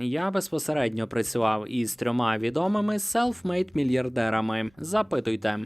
Я безпосередньо працював із трьома відомими селфмейд мільярдерами. Запитуйте.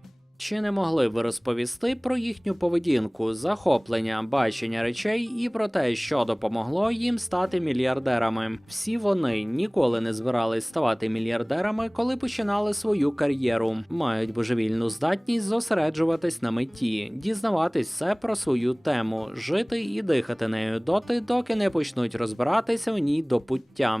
Чи не могли ви розповісти про їхню поведінку, захоплення, бачення речей і про те, що допомогло їм стати мільярдерами? Всі вони ніколи не збирались ставати мільярдерами, коли починали свою кар'єру. Мають божевільну здатність зосереджуватись на меті, дізнаватись все про свою тему, жити і дихати нею доти, доки не почнуть розбиратися в ній до пуття.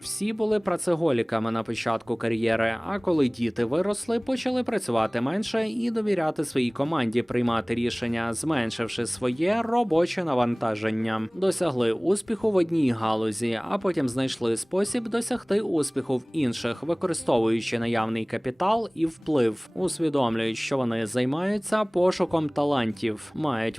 Всі були працеголіками на початку кар'єри. А коли діти виросли, почали працювати менше і довіряти своїй команді приймати рішення, зменшивши своє робоче навантаження. Досягли успіху в одній галузі, а потім знайшли спосіб досягти успіху в інших, використовуючи наявний капітал і вплив, усвідомлюють, що вони займаються пошуком талантів, мають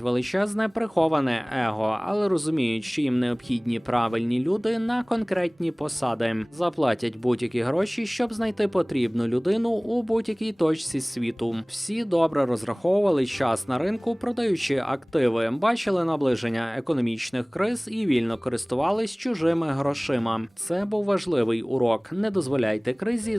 величезне приховане его, але розуміють, що їм необхідні правильні люди на конкретні посади, заплатять будь-які гроші, щоб знайти потрібну людину у будь-якій точці світу. Всі добре розраховували час на ринку, продаючи активи, бачили наближення економічних криз і вільно користувались чужими грошима. Це був важливий урок. Не дозволяйте кризі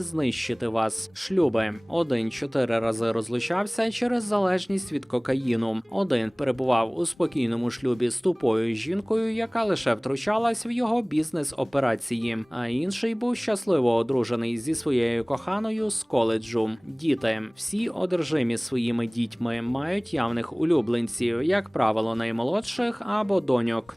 знищити вас. Шлюби один чотири рази розлучався через залежність від кокаїну. Один перебував у спокійному шлюбі з тупою жінкою, яка лише втручалась в його бізнес-операції. А інший був щасливо одружений зі своєю коханою з коледжу. Діти всі одержимі своїми дітьми мають явних улюбленців, як правило, наймолодших або доньок.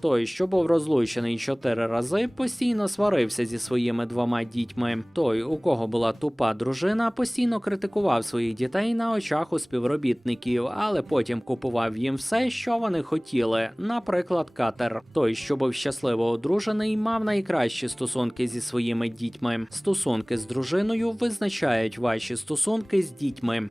Той, що був розлучений чотири рази, постійно сварився зі своїми двома дітьми. Той, у кого була тупа дружина, постійно критикував своїх дітей на очах у співробітників, але потім купував їм все, що вони хотіли, наприклад, катер. Той, що був щасливо одружений, мав найкращі стосунки зі своїми дітьми. Стосунки з дружиною визначають ваші стосунки з дітьми.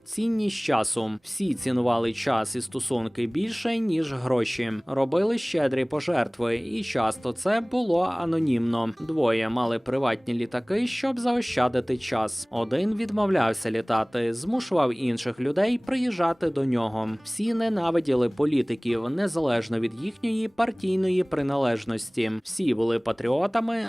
Цінність часу. Всі цінували час і стосунки більше ніж гроші. Робили щедрі пожертви, і часто це було анонімно. Двоє мали приватні літаки, щоб заощадити час. Один відмовлявся літати, змушував інших людей приїжджати до нього. Всі ненавиділи політиків незалежно від їхньої партійної приналежності. Всі були патріотами,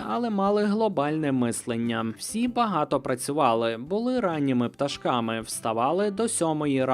але мали глобальне мислення. Всі багато працювали, були ранніми пташками, вставали до сьомої ранку.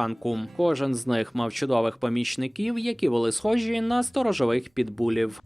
Кожен з них мав чудових помічників, які були схожі на сторожових підбулів.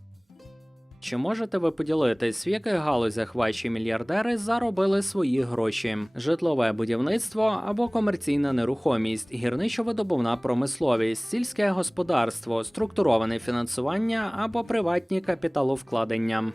Чи можете ви поділитись, в яких галузях ваші мільярдери заробили свої гроші? Житлове будівництво або комерційна нерухомість, гірничо-видобувна промисловість, сільське господарство, структуроване фінансування або приватні капіталовкладення?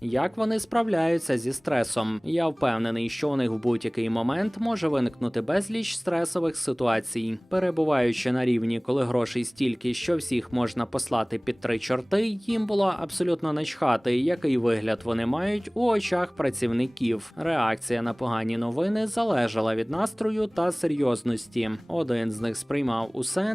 Як вони справляються зі стресом? Я впевнений, що у них в будь-який момент може виникнути безліч стресових ситуацій. Перебуваючи на рівні, коли грошей стільки, що всіх можна послати під три чорти, їм було абсолютно начхати, який вигляд вони мають у очах працівників. Реакція на погані новини залежала від настрою та серйозності. Один з них сприймав усе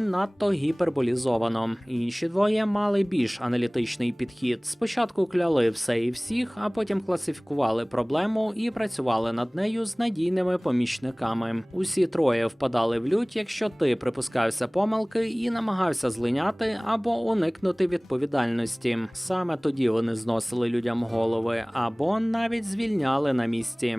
надто гіперболізовано. Інші двоє мали більш аналітичний підхід. Спочатку кляли все і всіх, а потім класифікували проблему і працювали над нею з надійними помічниками. Усі троє впадали в лють, якщо ти припускався помилки і намагався злиняти або уникнути відповідальності. Саме тоді вони зносили людям голови або навіть звільняли на місці.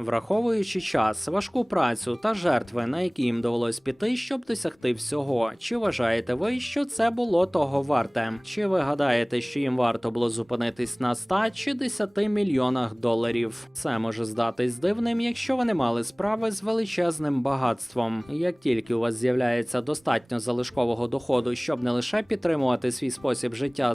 Враховуючи час, важку працю та жертви, на які їм довелось піти, щоб досягти всього, чи вважаєте ви, що це було того варте? Чи ви гадаєте, що їм варто було зупинитись на 100 чи 10 мільйонах доларів? Це може здатись дивним, якщо ви не мали справи з величезним багатством. Як тільки у вас з'являється достатньо залишкового доходу, щоб не лише підтримувати свій спосіб життя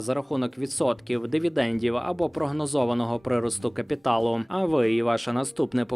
за рахунок відсотків, дивідендів або прогнозованого приросту капіталу, а ви і ваше наступне покоління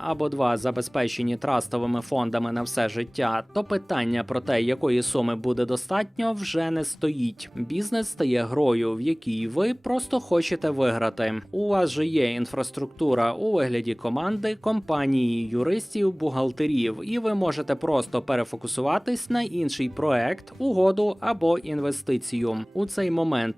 або два забезпечені трастовими фондами на все життя, то питання про те, якої суми буде достатньо, вже не стоїть. Бізнес стає грою, в якій ви просто хочете виграти. У вас же є інфраструктура у вигляді команди, компанії, юристів, бухгалтерів, і ви можете просто перефокусуватись на інший проект, угоду або інвестицію. У цей момент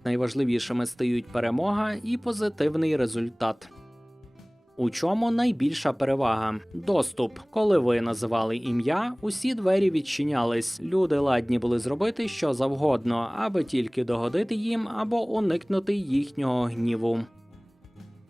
найважливішими стають перемога і позитивний результат. У чому найбільша перевага? Доступ. Коли ви називали ім'я, усі двері відчинялись. Люди ладні були зробити що завгодно, аби тільки догодити їм або уникнути їхнього гніву.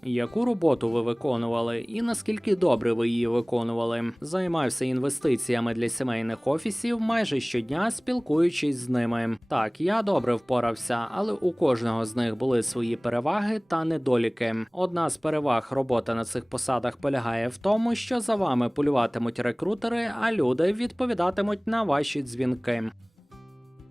Яку роботу ви виконували і наскільки добре ви її виконували? Займався інвестиціями для сімейних офісів майже щодня, спілкуючись з ними. Так, я добре впорався, але у кожного з них були свої переваги та недоліки. Одна з переваг роботи на цих посадах полягає в тому, що за вами полюватимуть рекрутери, а люди відповідатимуть на ваші дзвінки.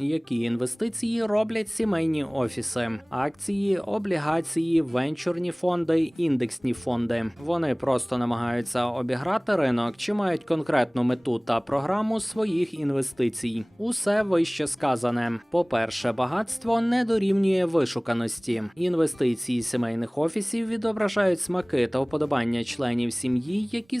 Які інвестиції роблять сімейні офіси, акції, облігації, венчурні фонди, індексні фонди. Вони просто намагаються обіграти ринок чи мають конкретну мету та програму своїх інвестицій. Усе вище сказане. По-перше, багатство не дорівнює вишуканості. Інвестиції сімейних офісів відображають смаки та вподобання членів сім'ї, які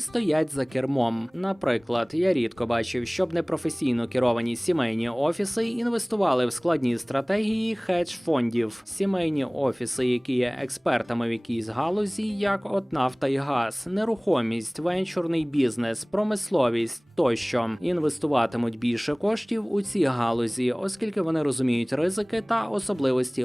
стоять за кермом. Наприклад, я рідко бачив, щоб непрофесійно керовані сімейні офіси інвестували в складні стратегії хедж-фондів, сімейні офіси, які є експертами в якійсь галузі, як от нафта і газ, нерухомість, венчурний бізнес, промисловість тощо інвестуватимуть більше коштів у ці галузі, оскільки вони розуміють ризики та особливості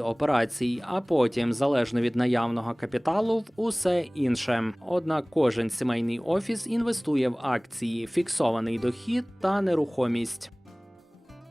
операцій, а потім, залежно від наявного капіталу, в усе інше. Однак кожен сімейний офіс інвестує в акції, фіксований дохід та нерухомість.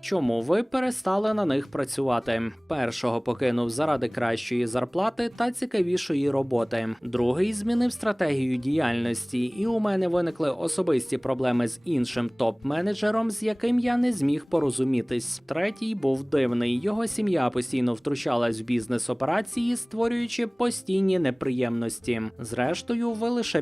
Чому ви перестали на них працювати? Першого покинув заради кращої зарплати та цікавішої роботи. Другий змінив стратегію діяльності, і у мене виникли особисті проблеми з іншим топ-менеджером, з яким я не зміг порозумітись. Третій був дивний. Його сім'я постійно втручалась в бізнес-операції, створюючи постійні неприємності. Зрештою, ви лише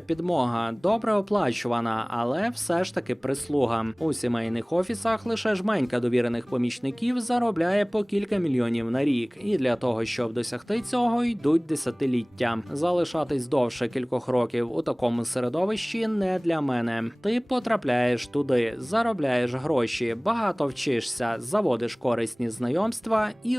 підмога, добре оплачувана, але все ж таки прислуга. У сімейних офісах лише жменька довірених помічників заробляє по кілька мільйонів на рік, і для того, щоб досягти цього, йдуть десятиліття. Залишатись довше кількох років у такому середовищі не для мене. Ти потрапляєш туди, заробляєш гроші, багато вчишся, заводиш корисні знайомства і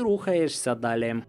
рухаєшся далі.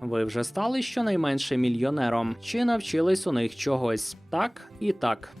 Ви вже стали щонайменше мільйонером, чи навчились у них чогось? Так і так.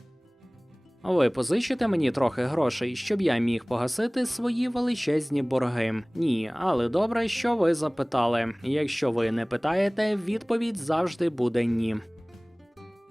Ви позичите мені трохи грошей, щоб я міг погасити свої величезні борги. Ні, але добре, що ви запитали. Якщо ви не питаєте, відповідь завжди буде ні.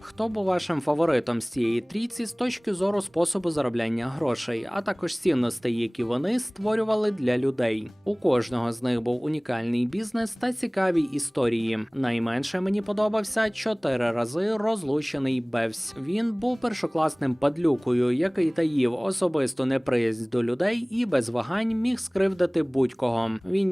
Хто був вашим фаворитом з цієї трійці з точки зору способу заробляння грошей, а також цінностей, які вони створювали для людей? У кожного з них був унікальний бізнес та цікаві історії. Найменше мені подобався чотири рази розлучений Бевсь. Він був першокласним падлюкою, який таїв особисту неприязнь до людей і без вагань міг скривдити будь-кого. Він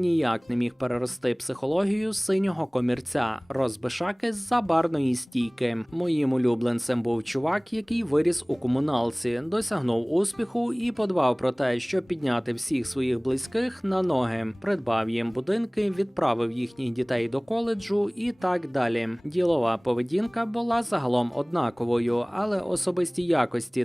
ніяк не міг перерости психологію синього комірця, розбишаки з-за барної стійки. Моїм улюбленцем був чувак, який виріс у комуналці, досягнув успіху і подбав про те, щоб підняти всіх своїх близьких на ноги, придбав їм будинки, відправив їхніх дітей до коледжу і так далі. Ділова поведінка була загалом однаковою, але особисті якості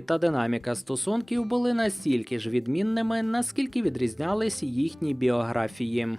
та динаміка стосунків були настільки ж відмінними, наскільки відрізнялись їхні біографії.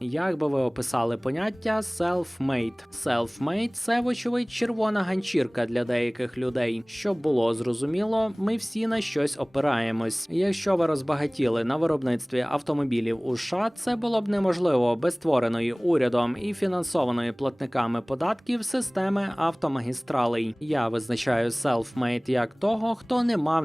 Як би ви описали поняття self-made? Self-made – це, вочевидь, червона ганчірка для деяких людей. Щоб було зрозуміло, ми всі на щось опираємось. Якщо ви розбагатіли на виробництві автомобілів у США, це було б неможливо без створеної урядом і фінансованої платниками податків системи автомагістралей. Я визначаю self-made як того, хто не мав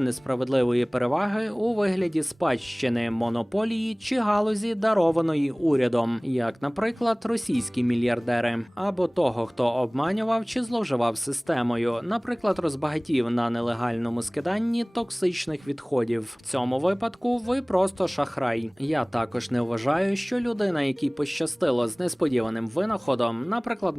несправедливої переваги у вигляді спадщини, монополії чи галузі, дарованої урядом як, наприклад, російські мільярдери, або того, хто обманював чи зловживав системою, наприклад, розбагатів на нелегальному скиданні токсичних відходів. В цьому випадку ви просто шахрай. Я також не вважаю, що людина, якій пощастило з несподіваним винаходом, наприклад,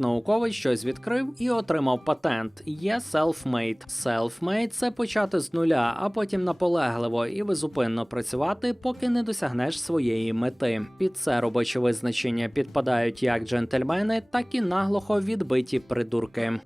науковець щось відкрив і отримав патент, є self-made. Self-made – це почати з нуля, а потім наполегливо і безупинно працювати, поки не досягнеш своєї мети. Під це робоче визначення підпадають як джентльмени, так і наглухо відбиті придурки.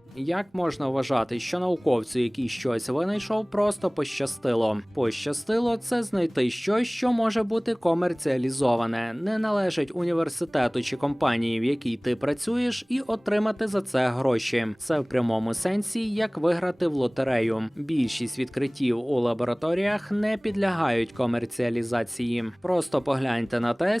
Як можна вважати, що науковцю, який щось винайшов, просто пощастило? Пощастило це знайти щось, що може бути комерціалізоване, не належить університету чи компанії, в якій ти працюєш, і отримати за це гроші. Це в прямому сенсі як виграти в лотерею. Більшість відкриттів у лабораторіях не підлягають комерціалізації. Просто погляньте на те,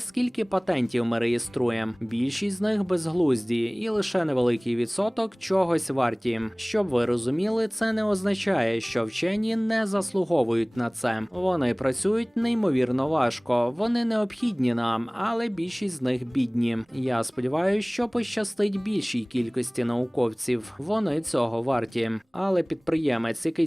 скільки патентів ми реєструємо. Більшість з них безглузді, і лише невеликий відсоток чогось варті. Щоб ви розуміли, це не означає, що вчені не заслуговують на це. Вони працюють неймовірно важко. Вони необхідні нам, але більшість з них бідні. Я сподіваюся, що пощастить більшій кількості науковців. Вони цього варті. Але підприємець, який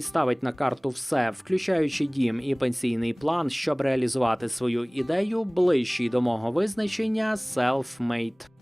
ставить на карту все, включаючи дім і пенсійний план, щоб реалізувати свою ідею, ближчий до мого визначення self-made.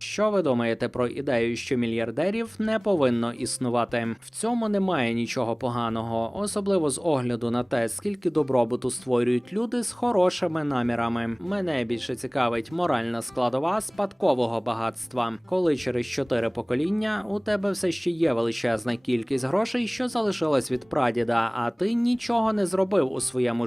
Що ви думаєте про ідею, що мільярдерів не повинно існувати? В цьому немає нічого поганого, особливо з огляду на те, скільки добробуту створюють люди з хорошими намірами. Мене більше цікавить моральна складова спадкового багатства, коли через чотири покоління у тебе все ще є величезна кількість грошей, що залишилась від прадіда, а ти нічого не зробив у своєму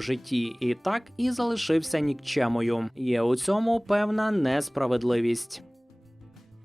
житті, і так і залишився нікчемою. Є у цьому певна несправедливість.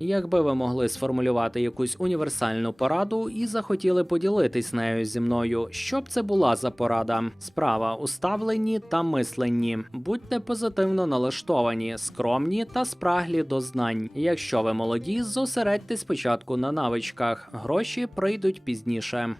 Якби ви могли сформулювати якусь універсальну пораду і захотіли поділитись нею зі мною, що б це була за порада? Справа у ставленні та мисленні. Будьте позитивно налаштовані, скромні та спраглі до знань. Якщо ви молоді, зосередьте спочатку на навичках, гроші прийдуть пізніше.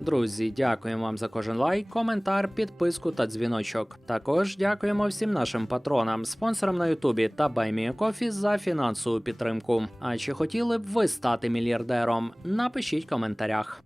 Друзі, дякуємо вам за кожен лайк, коментар, підписку та дзвіночок. Також дякуємо всім нашим патронам, спонсорам на Ютубі та BuyMeACoffee за фінансову підтримку. А чи хотіли б ви стати мільярдером? Напишіть в коментарях.